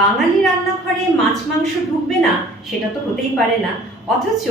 বাঙালি রান্নাঘরে মাছ, মাংস ঢুকবে না, সেটা তো হতেই পারে না। অথচ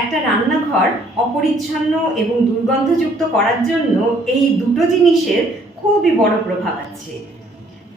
একটা রান্নাঘর অপরিচ্ছন্ন এবং দুর্গন্ধযুক্ত করার জন্য এই দুটো জিনিসের খুবই বড় প্রভাব আছে।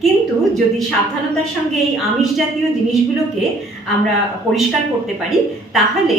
কিন্তু যদি সাবধানতার সঙ্গে এই আমিষ জাতীয় জিনিসগুলোকে আমরা পরিষ্কার করতে পারি, তাহলে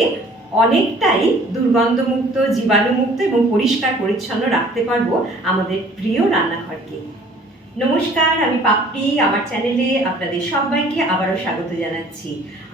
অনেকটাই দুর্গন্ধমুক্ত, জীবাণুমুক্ত এবং পরিষ্কার, পরিচ্ছন্ন রাখতে পারব আমাদের প্রিয় রান্নাঘরকে। নমস্কার, আমি পাপড়ি, আমার চ্যানেলে আপনাদের সবাইকে আবারও স্বাগত জানাচ্ছি।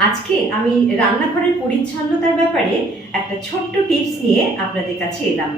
আজকে আমি রান্নাঘরের পরিচ্ছন্নতার ব্যাপারে একটা ছোট্ট টিপস নিয়ে আপনাদের কাছে এলাম।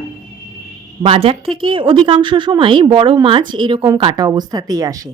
বাজার থেকে অধিকাংশ সময় বড় মাছ এরকম কাটা অবস্থাতেই আসে।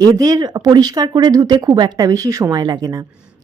এদের পরিষ্কার করে ধুতে খুব একটা বেশি সময় লাগে না।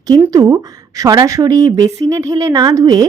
কিন্তু সরাসরি বেসিনে ঢেলে না ধুয়ে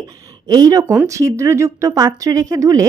এই রকম ছিদ্রযুক্ত পাত্রে রেখে ধুলে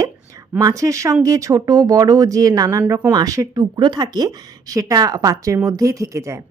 মাছের সঙ্গে ছোট, বড় যে নানান রকম আঁশের টুকরো থাকে, সেটা পাত্রের মধ্যেই থেকে যায়।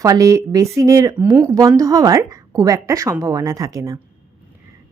ফলে বেসিনের মুখ বন্ধ হওয়ার খুব একটা সম্ভাবনা থাকে না।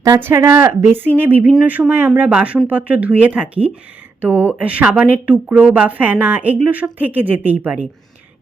তাছাড়া বেসিনে বিভিন্ন সময় আমরা বাসনপত্র ধুয়ে থাকি, তো সাবানের টুকরো বা ফেনা এগুলো সব থেকে যেতেই পারে,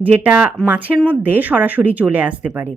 যেটা মাছের মধ্যে সরাসরি চলে আসতে পারে।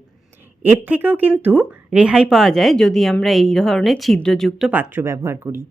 এর থেকেও কিন্তু রেহাই পাওয়া যায় যদি আমরা এই ধরনের ছিদ্রযুক্ত পাত্র ব্যবহার করি।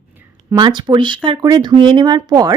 মাছ পরিষ্কার করে ধুয়ে নেওয়ার পর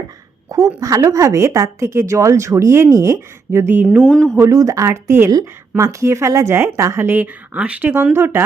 খুব ভালোভাবে তার থেকে জল ঝরিয়ে নিয়ে যদি নুন, হলুদ আর তেল মাখিয়ে ফেলা যায় তাহলে আষ্টে গন্ধটা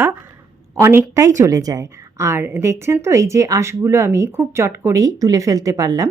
অনেকটাই চলে যায়। আর দেখছেন তো এই যে আঁশগুলো আমি খুব চট করেই তুলে ফেলতে পারলাম।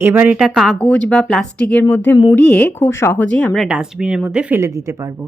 এবার এটা কাগজ বা প্লাস্টিকের মধ্যে মুড়িয়ে খুব সহজেই আমরা ডাস্টবিনের মধ্যে ফেলে দিতে পারব।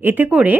এতে করে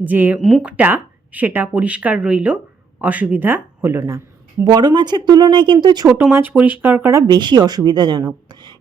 যে মুখটা সেটা পরিষ্কার রইল, অসুবিধা হলো না। বড় মাছের তুলনায় কিন্তু ছোট মাছ পরিষ্কার করা বেশি অসুবিধাজনক।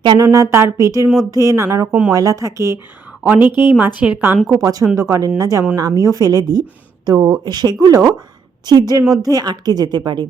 কেননা তার পেটের মধ্যে নানা রকম ময়লা থাকে, অনেকেই মাছের কানকো পছন্দ করেন না, যেমন আমিও ফেলে দিই। তো সেগুলো ছিদ্রের মধ্যে আটকে যেতে পারে।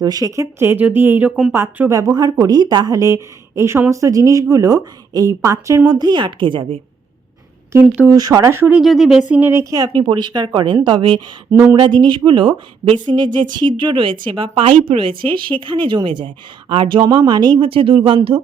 তো সেক্ষেত্রে যদি এই রকম পাত্র ব্যবহার করি, তাহলে এই সমস্ত জিনিসগুলো এই পাত্রের মধ্যেই আটকে যাবে। কিন্তু সরাসরি যদি বেসিনে রেখে আপনি পরিষ্কার করেন, তবে নোংরা জিনিসগুলো বেসিনের যে ছিদ্র রয়েছে বা পাইপ রয়েছে, সেখানে জমে যায়। আর জমা মানেই হচ্ছে দুর্গন্ধ।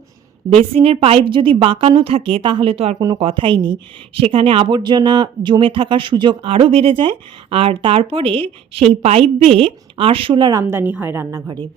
বেসিনের পাইপ যদি বাঁকানো থাকে, তাহলে তো আর কোনো কথাই নেই। সেখানে আবর্জনা জমে থাকার সুযোগ আরও বেড়ে যায়। আর তারপরে সেই পাইপ বেয়ে আরশোলার আমদানি হয় রান্নাঘরে।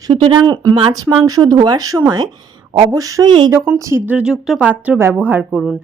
সুতরাং মাছ মাংস ধোয়ার সময় অবশ্যই এই রকম ছিদ্রযুক্ত পাত্র ব্যবহার করুন।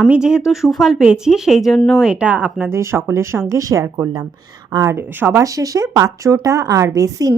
আমি যেহেতু সুফল পেয়েছি, সেই জন্য এটা আপনাদের সকলের সঙ্গে শেয়ার করলাম। আর সবার শেষে পাত্রটা আর বেসিন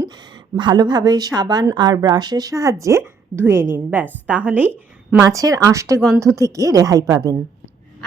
ভালোভাবে সাবান আর ব্রাশের সাহায্যে ধুয়ে নিন। ব্যাস, তাহলেই মাছের আষ্টে গন্ধ থেকে রেহাই পাবেন।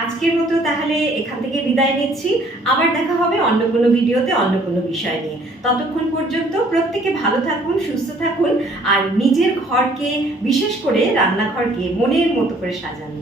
আজকের মতো তাহলে এখান থেকে বিদায় নিচ্ছি। আবার দেখা হবে অন্য কোনো ভিডিওতে অন্য কোনো বিষয় নিয়ে। ততক্ষণ পর্যন্ত প্রত্যেকে ভালো থাকুন, সুস্থ থাকুন, আর নিজের ঘরকে, বিশেষ করে রান্নাঘরকে মনের মতো করে সাজান।